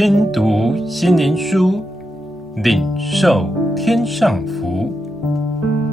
听读心灵书，领受天上福。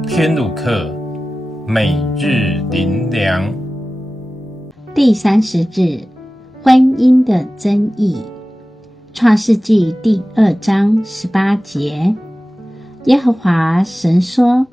天路客，每日灵粮。第三十日，婚姻的真意。创世纪第二章十八节，耶和华神说：“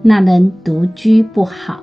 那人独居不好，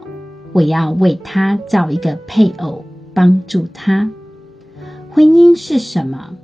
我要为他造一个配偶，帮助他。”婚姻是什么？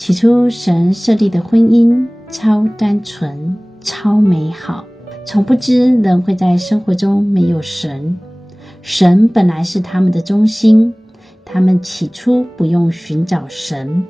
起初，神设立的婚姻超单纯、超美好，从不知人会在生活中没有神。神本来是他们的中心，他们起初不用寻找神，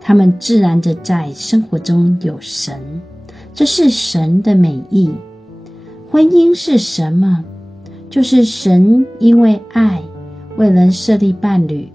他们自然地在生活中有神。这是神的美意。婚姻是什么？就是神因为爱，为人设立伴侣，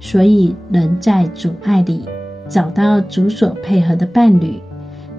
所以人在主爱里。找到主所配合的伴侣，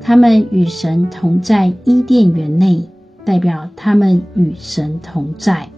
他们与神同在伊甸园内，代表他们与神同在。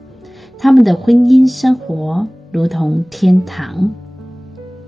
他们的婚姻生活如同天堂。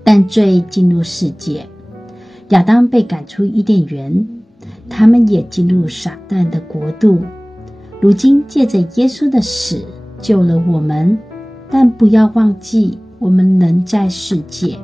但罪进入世界，亚当被赶出伊甸园，他们也进入撒旦的国度。如今借着耶稣的死救了我们，但不要忘记，我们仍在世界。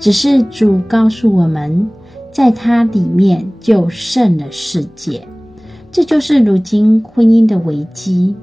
只是主告诉我们，在他里面就胜了世界。这就是如今婚姻的危机。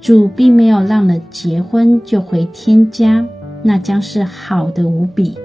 主并没有让人结婚就回天家，那将是好的无比。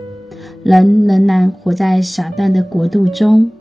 人仍然活在撒旦的国度中。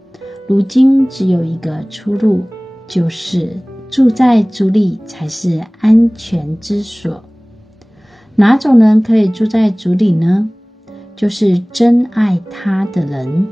如今只有一个出路，就是住在主里才是安全之所。哪种人可以住在主里呢？就是真爱他的人，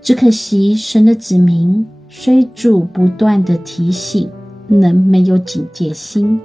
只可惜神的子民虽主不断的提醒，仍没有警戒心，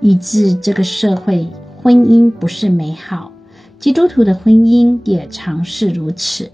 以致这个社会婚姻不是美好。基督徒的婚姻也常是如此。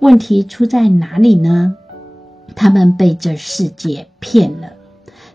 问题出在哪里呢？他们被这世界骗了，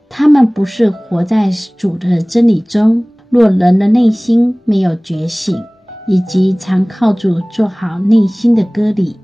他们不是活在主的真理中。若人的内心没有觉醒，以及常靠主做好内心的割礼，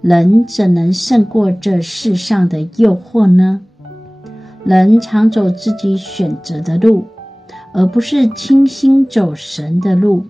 人怎能胜过这世上的诱惑呢？人常走自己选择的路，而不是倾心走神的路，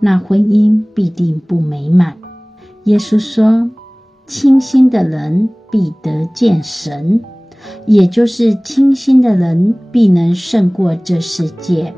那婚姻必定不美满。耶稣说：“清心的人必得见神，也就是清心的人必能胜过这世界，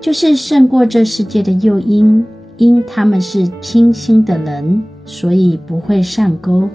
就是胜过这世界的诱因。”因他们是清心的人，所以不会上钩。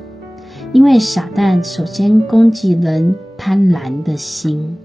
因为傻蛋首先攻击人贪婪的心，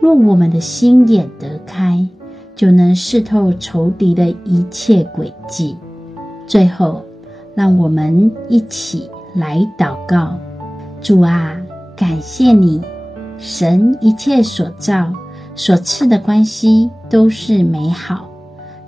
若我们的心眼得开，就能识透仇敌的一切诡计。最后，让我们一起来祷告：主啊，感谢你，神一切所造、所赐的关系都是美好。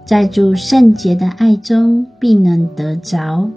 在主圣洁的爱中，必能得着。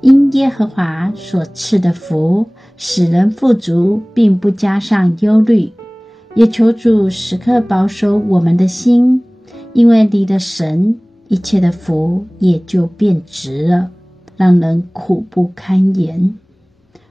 因耶和华所赐的福，使人富足，并不加上忧虑。也求主时刻保守我们的心，因为离了神，一切的福也就变质了，让人苦不堪言。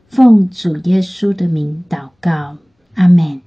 奉主耶稣的名祷告，阿门。